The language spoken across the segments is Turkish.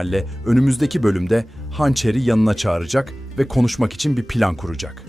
ihtimalle önümüzdeki bölümde Hançer'i yanına çağıracak ve konuşmak için bir plan kuracak.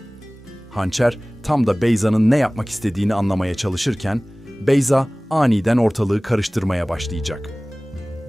Hançer tam da Beyza'nın ne yapmak istediğini anlamaya çalışırken Beyza aniden ortalığı karıştırmaya başlayacak.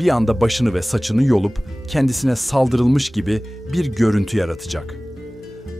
Bir anda başını ve saçını yolup kendisine saldırılmış gibi bir görüntü yaratacak.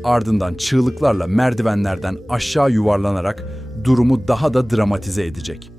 Ardından çığlıklarla merdivenlerden aşağı yuvarlanarak durumu daha da dramatize edecek.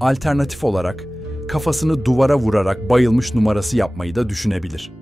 Alternatif olarak kafasını duvara vurarak bayılmış numarası yapmayı da düşünebilir.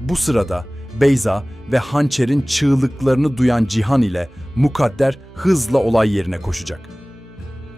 Bu sırada Beyza ve Hançer'in çığlıklarını duyan Cihan ile Mukadder hızla olay yerine koşacak.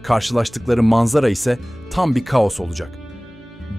Karşılaştıkları manzara ise tam bir kaos olacak.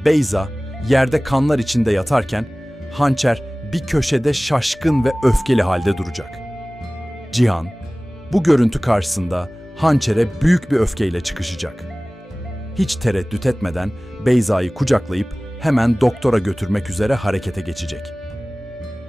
Beyza yerde kanlar içinde yatarken Hançer bir köşede şaşkın ve öfkeli halde duracak. Cihan bu görüntü karşısında Hançer'e büyük bir öfkeyle çıkışacak. Hiç tereddüt etmeden Beyza'yı kucaklayıp hemen doktora götürmek üzere harekete geçecek.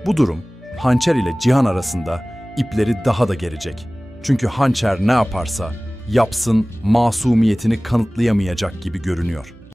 Bu durum Hançer ile Cihan arasında ipleri daha da gerecek. Çünkü Hançer ne yaparsa yapsın masumiyetini kanıtlayamayacak gibi görünüyor.